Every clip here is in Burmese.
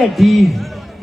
ရဲ့ဒီ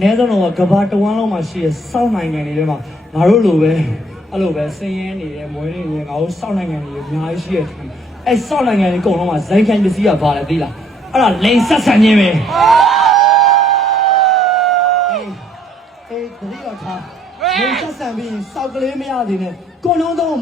နဲဆုံးတော့ကဘာတဝမ်းလုံးမှာရှိတဲ့စောက်နိုင်ငံတွေထဲမှာငါတို့လိုပဲအဲ့လိုပဲဆင်းရဲနေတဲ့မွေးနေတဲ့ငါတို့စောက်နိုင်ငံတွေအများကြီးရှိတဲ့အဲ့စောက်နိုင်ငံတွေအကုန်လုံးမှာဇိုင်းခိုင်ပစ္စည်းကဘာလဲသိလားအဲ့ဒါလိန်ဆက်ဆံခြင်းပဲအေးအေးတတိယထားလိန်ဆက်ဆံပြီးစောက်ကလေးမရသေးနဲ့ကိုလုံးတော့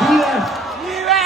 ဒီလေ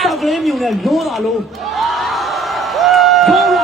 စောက်ကလေးမြုံနဲ့လိုးတာလို့ Go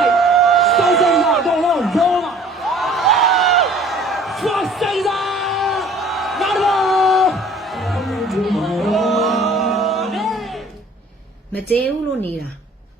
မကျဲဘူးလို့နေတာ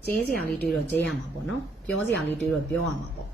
ကျဲစရာလေးတွေးတော့ကျဲရမှာပေါ့နော်ပြောစရာလေးတွေးတော့ပြောရမှာပေါ့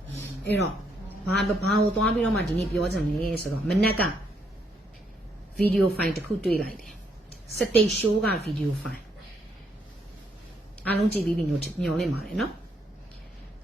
အဲ့တော့ဘာဘာကိုသွားပြီးတော့မှဒီနေ့ပြောချင်လဲဆိုတော့မနက်ကဗီဒီယိုဖိုင်တစ်ခုတွေ့လိုက်တယ်စတေးရှိုးကဗီဒီယိုဖိုင်အားလုံးကြည့်ပြီးပြီညိုညော်လင့်ပါတယ်နော်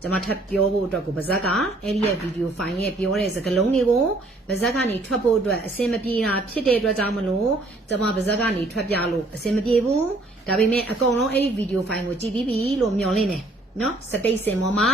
ကျွန်မထပ်ပြောဖို့အတွက်ကိုဗဇက်ကအဲ့ဒီရဲ့ဗီဒီယိုဖိုင်ရဲ့ပြောတဲ့စကားလုံးတွေကိုဗဇက်ကနေထွက်ဖို့အတွက်အစင်မပြေတာဖြစ်တဲ့အတွက်ကြောင့်မလို့ကျွန်မဗဇက်ကနေထွက်ပြလို့အစင်မပြေဘူးဒါပေမဲ့အကုန်လုံးအဲ့ဒီဗီဒီယိုဖိုင်ကိုကြည့်ပြီးပြီလို့မျှော်လင့်တယ်နော်စတိတ်စင်ပေါ်မှာ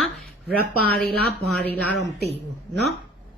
rapper တွေလားဘာတွေလားတော့မသိဘူးနော်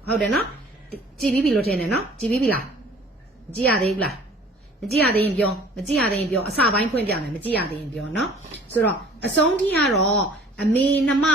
ဟုတ်တယ်နော်ကြည့်ပြီးပြီလို့ထင်တယ်နော်ကြည့်ပြီးပြီလားကြည့်ရသေးဘူးလားမကြည့်ရသေးရင်ပြောမကြည့်ရသေးရင်ပြောအစပိုင်းဖွင့်ပြမယ်မကြည့်ရသေးရင်ပြောနော်ဆိုတော့အဆုံးထိကတော့အမေနှမ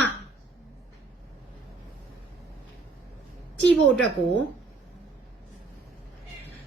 ကြည့်ဖို့အတွက်ကို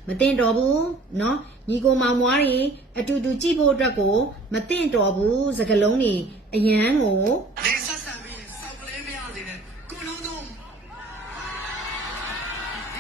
မတင်တော်ဘူးเนาะညီကိုမောင်မွားတွေအတူတူကြည့်ဖို့အတွက်ကိုမတင်တော်ဘူးစကလုံးတွေအရန်ကို လိန်ဆက်ဆံပြီးစောက်ကလေးမရသေးနဲ့ကိုလုံးတော့ဒီ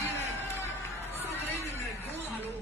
လေစောက်ကလေးတွေနဲ့လိုးတာလို့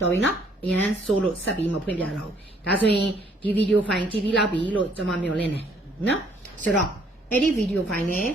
တော်ပြီနော်အရန်ဆိုးလို့ဆက်ပြီးမဖွင့်ပြတော့ဘူးဒါဆိုရင်ဒီဗီဒီယိုဖိုင်ကြည့်ပြီးလောက်ပြီလို့ကျွန်မမျှော်လင့်တယ်နော်ဆိုတော့အဲ့ဒီဗီဒီယိုဖိုင်နဲ့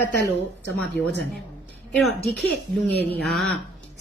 ပတ်သက်လို့ကျွန်မပြောချင်တယ်အဲ့တော့ဒီခေတ်လူငယ်တွေက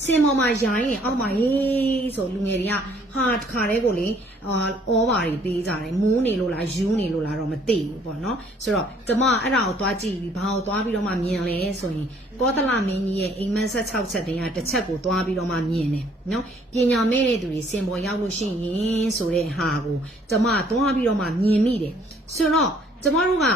စင်ပေါ်မှာရိုင်းရင်အောက်မှာဟေးဆိုလူငယ်တွေကဟာတခါတည်းကိုလေအာအောပါတွေပေးကြတယ်မူးနေလို့လားယူးနေလို့လားတော့မသိဘူးပေါ့နော်ဆိုတော့ကျမအဲ့ဒါကိုသွားကြည့်ပြီးဘာကိုသွားပြီးတော့မှမြင်လဲဆိုရင်ကောသလမင်းကြီးရဲ့အိမ်မက်ဆက်6ချက်တည်းကတစ်ချက်ကိုသွားပြီးတော့မှမြင်တယ်နော်ပညာမဲ့တဲ့သူတွေစင်ပေါ်ရောက်လို့ရှိရင်ဆိုတဲ့ဟာကိုကျမသွားပြီးတော့မှမြင်မိတယ်ဆိုတော့ကျမတို့က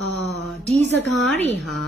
အာဒီစကားတွေဟာ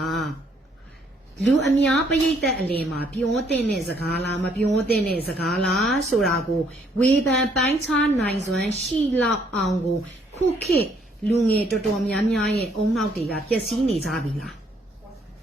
လူအများပရိသတ်အလယ်မှာပြောတဲ့တဲ့စကားလားမပြောတဲ့တဲ့စကားလားဆိုတာကိုဝေဖန်ပိုင်းခြားနိုင်စွမ်းရှိလောက်အောင်ကိုခုခေတ်လူငယ်တော်တော်များများရဲ့အုံနောက်တွေကပျက်စီးနေကြပြီလား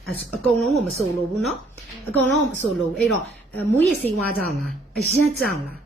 အစအကုန်လုံးကိုမဆိုလို့ဘူးเนาะအကုန်လုံးကိုမဆိုလို့ဘူးအဲ့တော့အဲမူရစ်စေးဝါးကြောင့်လားအရက်ကြောင့်လား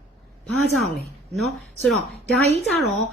ဘာကြောင့်လဲ နော်ဆိုတော့ဒါကြီးကြတော့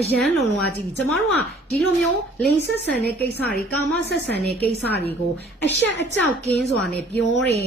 အရန်လုံလုံအကြည့်ကျမတို့ကဒီလိုမျိုးလိန်ဆက်ဆံတဲ့ကိစ္စတွေကာမဆက်ဆံတဲ့ကိစ္စတွေကိုအရှက်အကြောက်ကင်းစွာနဲ့ပြောတယ်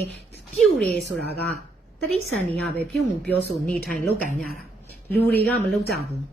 ပြုတ်တယ်ဆိုတာကတတိဆန်တွေကပဲပြုတ်မှုပြောဆိုနေထိုင်လောက်ကင်ကြတာလူတွေကမလောက်ကြဘူး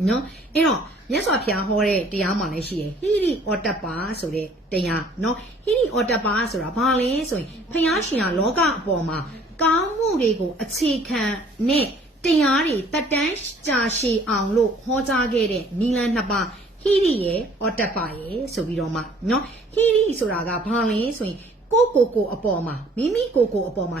နော်အဲ့တော့မြတ်စွာဘုရားဟောတဲ့တရားမှလည်းရှိရယ်ဟိရိအော်တပါဆိုတဲ့တရားနော်ဟိရိအော်တပါဆိုတာဘာလဲဆိုရင်ဘုရားရှင်ကလောကအပေါ်မှာကောင်းမှုတွေကိုအခြေခံနဲ့ တရားတွေတက်တန်းကြာရှည်အောင်လို့ဟောကြားခဲ့တဲ့နီလန်းနှစ်ပါးဟိရိရဲ့ဩတ္တပါရဲ့ဆိုပြီးတော့မှနော်ဟိရိဆိုတာကဘာလဲဆိုရင်ကိုယ့်ကိုယ်ကိုယ်အပေါ်မှာမိမိကိုယ်ကိုယ်အပေါ်မှာ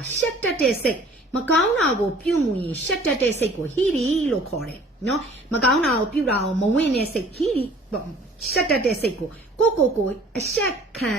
ရှက်တက်တဲ့စိတ်မကောင်းတာကိုပြုမှုရင်ရှက်တက်တဲ့စိတ်ကိုဟိရိလို့ခေါ်တယ်နော်မကောင်းတာကိုပြုတာကိုမဝင့်တဲ့စိတ်ဟိရိပေါ့ရှက်တက်တဲ့စိတ်ကိုကိုယ့်ကိုယ်ကိုယ်အရှက်ခံ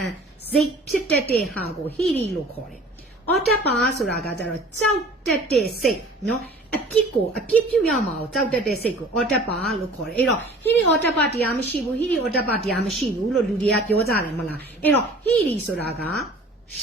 စိတ်ဖြစ်တတ်တဲ့ဟာကိုဟိရိလို့ခေါ်တယ် အော်တက်ပါဆိုတာကကြတော့ကြောက်တက်တဲ့စိတ်နော်အပြစ်ကိုအပြစ်ပြုရမှာကိုကြောက်တက်တဲ့စိတ်ကိုအော်တက်ပါလို့ခေါ်တယ်အဲ့တော့ဟိရိအော်တက်ပါတရားမရှိဘူးဟိရိအော်တက်ပါတရားမရှိဘူးလို့လူတွေကပြောကြတယ်မလားအဲ့တော့ဟိရိဆိုတာက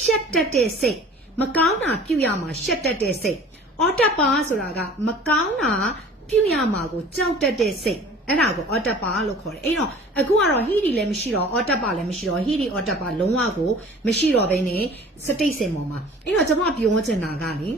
ရှက်တက်တဲ့စိတ်မကောင်းတာပြုရမှာရှက်တက်တဲ့စိတ်အော်တက်ပါဆိုတာကမကောင်းတာပြုရမှာကိုကြောက်တက်တဲ့စိတ် အဲ့ဒါကိုအော်တက်ပါလို့ခေါ်တယ်အဲ့တော့အခုကတော့ဟီဒီလည်းမရှိတော့အော်တက်ပါလည်းမရှိတော့ဟီဒီအော်တက်ပါလုံးဝကိုမရှိတော့ဘဲနဲ့စတိတ်စင်ပေါ်မှာအဲ့တော့ကျွန်မပြောချင်တာကလေ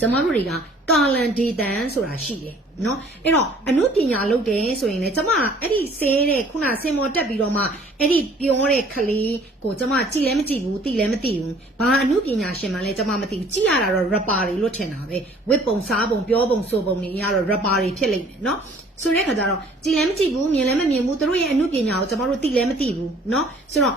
ကျွန်မတို့တွေကကာလန်ဒေတန်ဆိုတာရှိတယ်နော်အဲ့တော့အမှုပညာလုပ်တယ်ဆိုရင်လည်းကျမအဲ့ဒီဆင်းတဲ့ခုနဆင်မောတက်ပြီးတော့မှအဲ့ဒီပြောတဲ့ခလေးကိုကျမကြည့်လည်းမကြည့်ဘူးသိလည်းမသိဘူးဘာအမှုပညာရှင်မှလည်းကျမမသိဘူးကြည့်ရတာတော့ rapper တွေလို့ထင်တာပဲဝစ်ပုံစားပုံပြောပုံဆိုပုံတွေအရတော့ rapper တွေဖြစ်လိမ့်မယ်เนาะဆိုတဲ့ခါကျတော့ကြည်လည်းမကြည့်ဘူးမြင်လည်းမမြင်ဘူးသူတို့ရဲ့အမှုပညာကိုကျွန်တော်တို့သိလည်းမသိဘူးเนาะဆိုတော့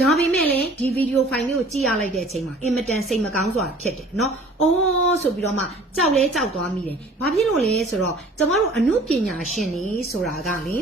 ဒါပေမဲ့လည်းဒီဗီဒီယိုဖိုင်လေးကိုကြည့်ရလိုက်တဲ့အချိန်မှာအင်မတန်စိတ်မကောင်းစွာဖြစ်တယ်เนาะအိုးဆိုပြီးတော့မှကြောက်လဲကြောက်သွားမိတယ်ဘာဖြစ်လို့လဲဆိုတော့ကျွန်တော်တို့အမှုပညာရှင်တွေဆိုတာကလေ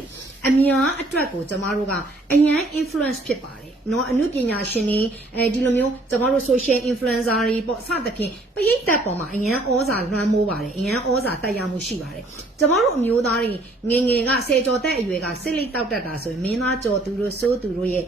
အ အများအတွက်ကိုကျမတို့ကအရန် influence ဖြစ်ပါတယ်เนาะအမှုပညာရှင်တွေအဲဒီလိုမျိုးကျမတို့ social influencer တွေပေါ့စသဖြင့်ပရိသတ်ပေါ်မှာအရန်ဩဇာလွှမ်းမိုးပါတယ်အရန်ဩဇာတက်ရောက်မှုရှိပါတယ်ကျမတို့အမျိုးသားတွေငယ်ငယ်ကဆယ်ကျော်သက်အရွယ်ကစစ်လိတ်တောက်တတ်တာဆိုရင်မင်းသားကျော်သူတို့စိုးသူတို့ရဲ့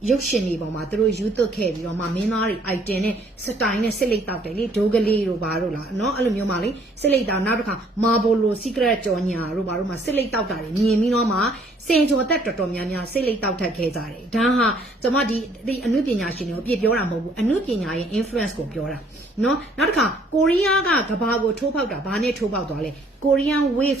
ရုပ်ရှင်တွေပေါ်မှာသူတို့ယူသွတ်ခဲ့ပြီးတော့မှမင်းသားတွေ item နဲ့စတိုင်နဲ့စစ်လိတ်တောက်တယ်လေဒိုးကလေးတို့ဘာတို့လားเนาะအဲ့လိုမျိုးမှလေစစ်လိတ်တောက်နောက်တစ်ခါမာဘိုလို secret ကြော်ညာတို့ဘာတို့မှစစ်လိတ်တောက်တာတွေမြင်ပြီးတော့မှစင်ကျော်သက်တော်တော်များများစစ်လိတ်တောက်ထက်ခဲ့ကြတယ်ဒါဟာကျွန်မဒီဒီအမှုပညာရှင်တွေကိုအပြစ်ပြောတာမဟုတ်ဘူးအမှုပညာရဲ့ influence ကိုပြောတာเนาะနောက်တစ်ခါကိုရီးယားကကဘာကိုထိုးပေါက်တာဘာနဲ့ထိုးပေါက်သွားလဲ Korean wave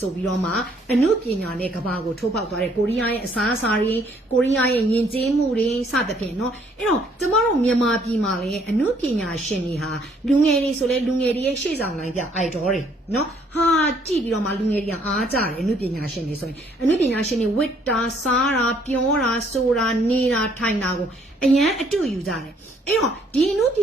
ဆိုပြီးတော့မှအမှုပညာနဲ့ကဘာကိုထိုးပေါက်သွားတယ်ကိုရီးယားရဲ့အစားအစာတွေကိုရီးယားရဲ့ယဉ်ကျေးမှုတွေစသဖြင့်เนาะအဲ့တော့ကျမတို့မြန်မာပြည်မှာလည်းအမှုပညာရှင်တွေဟာလူငယ်တွေဆိုလဲလူငယ်တွေရဲ့ရှေ့ဆောင်လိုင်းပြ idol တွေ နော်ဟာကြည့်ပြီးတော့မှလူငယ်တွေကအားကြတယ်အမှုပညာရှင်တွေဆိုရင်အမှုပညာရှင်တွေဝစ်တာစားတာပြောတာဆိုတာနေတာထိုင်တာကိုအရန်အတူယူကြတယ်အဲ့တော့ဒီအမှုပ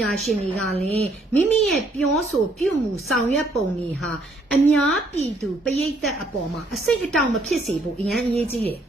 ညာရှင်တွေကလည်းမိမိရဲ့ပြောဆိုပြုမှုဆောင်ရွက်ပုံတွေဟာအများပြည်သူပရိသတ်အပေါ်မှာအစိတ်အတောင်မဖြစ်စေဖို့အရန်အရေးကြီးတယ်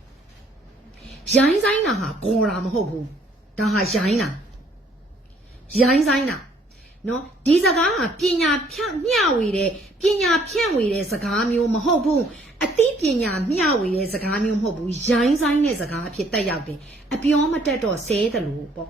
ရိုင်းဆိုင်တာဟာကော်တာမဟုတ်ဘူးဒါဟာရိုင်းတာရိုင်းဆိုင်တာ နော်ဒီစကားဟာပညာဖြန့်မျှဝေတဲ့ပညာဖြန့်ဝေတဲ့စကားမျိုးမဟုတ်ဘူးအသိပညာမျှဝေတဲ့စကားမျိုးမဟုတ်ဘူးရိုင်းဆိုင်တဲ့စကားအဖြစ်တက်ရောက်တယ်အပြောမတက်တော့ဆဲတယ်လို့ပေါ့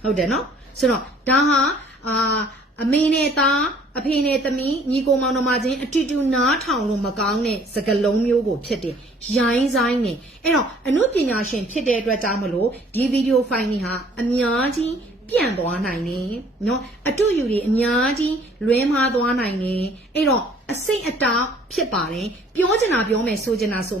ဟုတ်တယ်နော်ဆိုတော့ဒါဟာအာအမေနဲ့သားအဖေနဲ့သမီးညီကိုမောင်နှမချင်းအတူတူနားထောင်လို့မကောင်းတဲ့စကားလုံးမျိုးကိုဖြစ်တယ်ရိုင်းဆိုင်နေအဲ့တော့အမှုပညာရှင်ဖြစ်တဲ့အတွက်ကြောင့်မလို့ဒီဗီဒီယိုဖိုင်တွေဟာအများကြီး ပြန့်သွားနိုင်တယ်နော်အတုယူတွေအများကြီးလွဲမှားသွားနိုင်တယ်အဲ့တော့အစိတ်အတာဖြစ်ပါတယ်ပြောချင်တာပြောမယ်ဆိုချင်တာဆို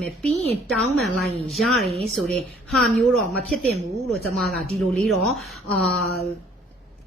မယ်ပြီးရင်တောင်းပန်လိုက်ရင်ရတယ်ဆိုတဲ့ဟာမျိုးတော့မဖြစ်သင့်ဘူးလို့ကျွန်မကဒီလိုလေးတော့အာ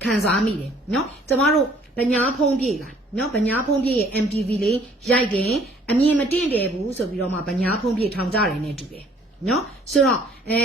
ခံစားမိတယ်နော်ကျွန်မတို့ပညာဖုံးပြေလားနော်ပညာဖုံးပြေရဲ့ MTV လေးရိုက်တယ်အမြင်မတင့်တယ်ဘူးဆိုပြီးတော့မှပညာဖုံးပြေထောင်ကြတယ်နဲ့တူတယ်နော်ဆိုတော့အဲ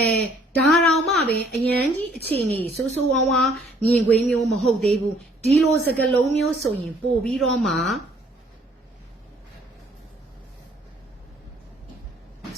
ဒါတောင်မှပဲအရန်ကြီးအခြေအနေဆိုးဆိုးဝါးဝါမြင်ကွင်းမျိုးမဟုတ်သေးဘူးဒီလိုစကလုံးမျိုးဆိုရင်ပို့ပြီးတော့မှ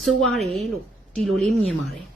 ဆိုးဝါးတယ်လို့ဒီလိုလေးမြင်ပါတယ်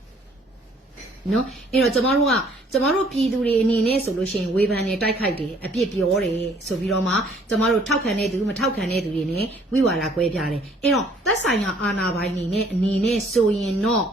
နော်အဲ့တော့ကျမတို့ကကျမတို့ပြည်သူတွေအနေနဲ့ဆိုလို့ရှိရင်ဝေဖန်နေတိုက်ခိုက်တယ်အပြစ်ပြောတယ်ဆိုပြီးတော့မှကျမတို့ထောက်ခံတဲ့သူမထောက်ခံတဲ့သူတွေနဲ့ဝိဝါဒကွဲပြားတယ်အဲ့တော့သက်ဆိုင်ရာအာဏာပိုင်တွေနဲ့အနေနဲ့ဆိုရင်တော့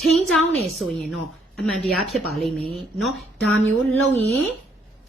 ထိန်းချောင်းနေဆိုရင်တော့အမှန်တရားဖြစ်ပါလိမ့်မယ်เนาะဒါမျိုးလုပ်ရင်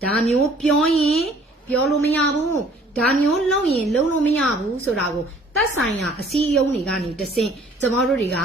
ဒါမျိုးပြောရင်ပြောလို့မရဘူးဒါမျိုးလုပ်ရင်လုပ်လို့မရဘူးဆိုတာကိုသက်ဆိုင်ရာအစည်းအရုံးတွေကနေတဆင့်ကျမတို့တွေက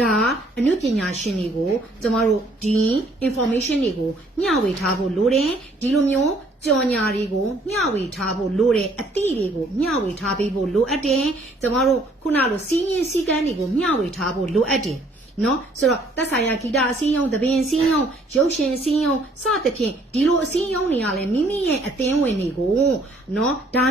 ဒါအမှုပညာရှင်တွေကိုကျမတို့ဒီ information တွေကိုမျှဝေထားဖို့လိုတယ်ဒီလိုမျိုးကြော်ညာတွေကိုမျှဝေထားဖို့လိုတယ်အသည့်တွေကိုမျှဝေထားပေးဖို့လိုအပ်တယ်ကျမတို့ခုနလိုစီးရင်စည်းကမ်းတွေကိုမျှဝေထားဖို့လိုအပ်တယ် နော်ဆိုတော့တက်ဆိုင်ရာဂီတအစည်းအရုံးသဘင်အစည်းအရုံးရုပ်ရှင်အစည်းအရုံးစသဖြင့်ဒီလိုအစည်းအရုံးတွေကလည်းမိမိရဲ့အသင်းဝင်တွေကိုနော်ဒါ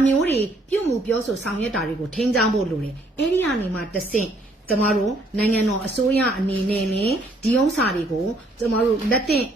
မျိုးတွေပြုမှုပြောဆိုဆောင်ရွက်တာတွေကိုထိန်းချောင်းဖို့လိုတယ်အဲ့ဒီကနေမှတဆင့်ကျမတို့နိုင်ငံတော်အစိုးရအနေနဲ့လည်းဒီဥစ္စာတွေကိုကျမတို့လက်တင်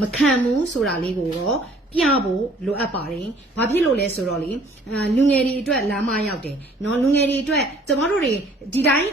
မခံဘူးဆိုတာလေးကိုတော့ ပြဖို့လိုအပ်ပါတယ်။ဘာဖြစ်လို့လဲဆိုတော့လေအာလူငယ်တွေအတွက်လမ်းမရောက်တယ်။နော်လူငယ်တွေအတွက်ကျမတို့တွေဒီတိုင်း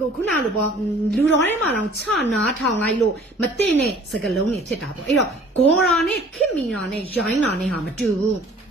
ကိုခုနလိုပေါ့လူတော်ထဲမှာတော့ချနာထောင်လိုက်လို့မသိတဲ့စကလုံးတွေဖြစ်တာပေါ့။အဲ့တော့ဂေါ်ရာနဲ့ခင်မီရာနဲ့ရိုင်းတာနဲ့ဟာမတူဘူး။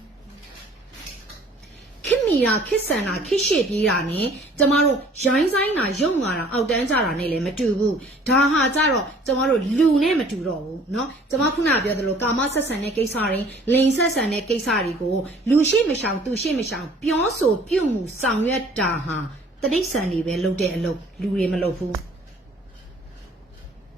ခင်မီရာခစ်ဆန်တာခစ်ရှေ့ပြေးတာနဲ့ကျမတို့ရိုင်းဆိုင်တာရုံငါတာအောက်တန်းကြတာနဲ့လည်းမတူဘူးဒါဟာကြတော့ကျမတို့လူနဲ့မတူတော့ဘူးเนาะကျမခုနပြောသလိုကာမဆက်ဆံတဲ့ကိစ္စတွေလိန်ဆက်ဆံတဲ့ကိစ္စတွေကိုလူရှိမရှောင်သူရှိမရှောင်ပြောဆိုပြုမှုဆောင်ရွက်တာဟာတတိဆန်တွေပဲလုပ်တဲ့အလုပ်လူတွေမလုပ်ဘူး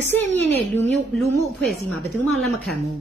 အစင့်မြင့်တဲ့လူမျိုးလူမှုအဖွဲ့အစည်းမှာဘယ်သူမှလက်မခံဘူး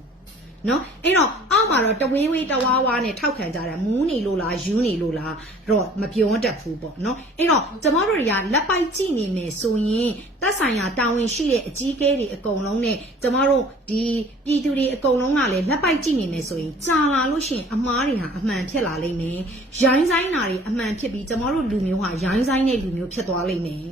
နော်အဲ့တော့အောက်မှာတော့တဝင်းဝေးတဝါဝါနဲ့ထောက်ခံကြတာမူးနေလို့လားယူနေလို့လားတော့မပြောတတ်ဘူးပေါ့နော်အဲ့တော့ကျမတို့တွေကလက်ပိုက်ကြည့်နေမယ်ဆိုရင်တက်ဆိုင်ရာတာဝန်ရှိတဲ့အကြီးအကဲတွေအကုန်လုံးနဲ့ကျမတို့ဒီပြည်သူတွေအကုန်လုံးကလည်းလက်ပိုက်ကြည့်နေမယ်ဆိုရင်ကြာလာလို့ရှိရင်အမားတွေဟာအမှန်ဖြစ်လာလိမ့်မယ်ရိုင်းဆိုင်တာတွေအမှန်ဖြစ်ပြီးကျမတို့လူမျိုးဟာရိုင်းဆိုင်တဲ့လူမျိုးဖြစ်သွားလိမ့်မယ်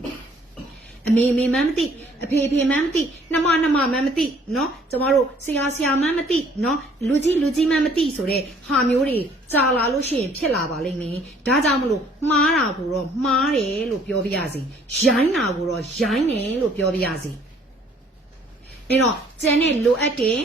အမေမေမှန်းမသိအဖေဖေမှန်းမသိနှမနှမမှန်းမသိနော်ကျမတို့ဆရာဆရာမှန်းမသိနော်လူကြီးလူကြီးမှန်းမသိဆိုတဲ့ဟာမျိုးတွေကြာလာလို့ရှိရင်ဖြစ်လာပါလိမ့်မယ်ဒါကြောင့်မလို့မှားတာကိုတော့မှားတယ်လို့ပြောပြရစီရိုင်းတာကိုတော့ရိုင်းတယ်လို့ပြောပြရစီအဲ့တော့ကျန်တဲ့လိုအပ်တဲ့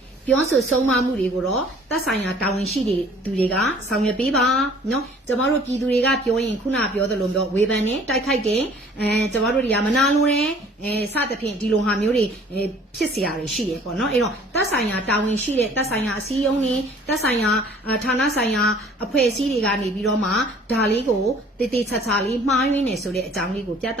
ပြောဆိုဆုံးမမှုတွေကိုတော့ သက်ဆိုင်ရာတာဝန်ရှိတဲ့သူတွေကဆောင်ရွက်ပေးပါเนาะကျမတို့ပြည်သူတွေကပြောရင်ခုနပြောသလိုမျိုးဝေဖန်တယ်တိုက်ခိုက်တယ်အဲကျမတို့တွေကမနာလိုတယ်အဲစသဖြင့်ဒီလိုဟာမျိုးတွေအဲဖြစ်เสียရရှိတယ်ပေါ့เนาะအဲ့တော့သက်ဆိုင်ရာတာဝန်ရှိတဲ့သက်ဆိုင်ရာအစည်းအရုံးတွေသက်ဆိုင်ရာအာဌာနဆိုင်ရာအဖွဲ့အစည်းတွေကနေပြီးတော့မှဒါလေးကိုတေးသေးချာချာလေးမှားရင်းနေဆိုတဲ့အကြောင်းလေးကိုပြသ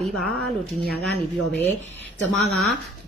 ပေးပါလို့ဒီနေရာကနေပြီးတော့ပဲကျမက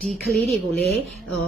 ဒီကလေးတွေကိုလည်းဟို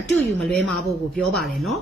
အတူယူမလွဲမှာဖို့ကိုပြောပါတယ်เนาะ